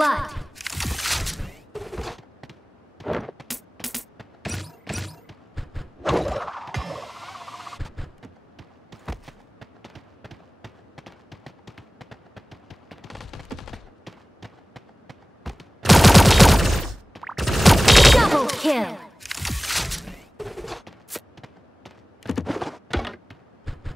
blood. Double kill.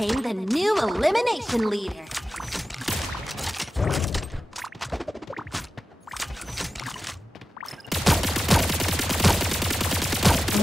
Became the new elimination leader.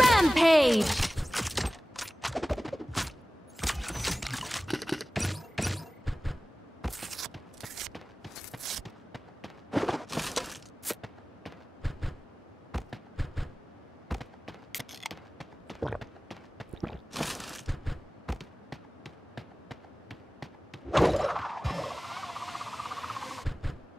Rampage!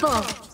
Double.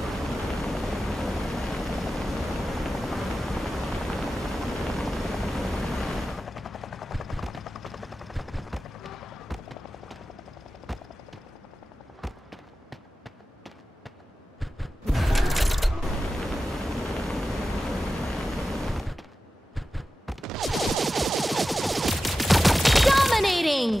Bem,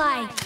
life.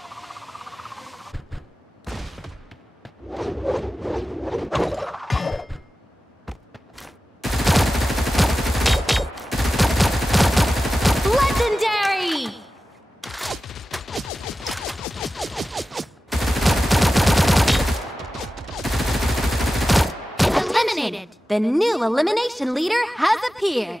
Eliminated! The new elimination leader has appeared!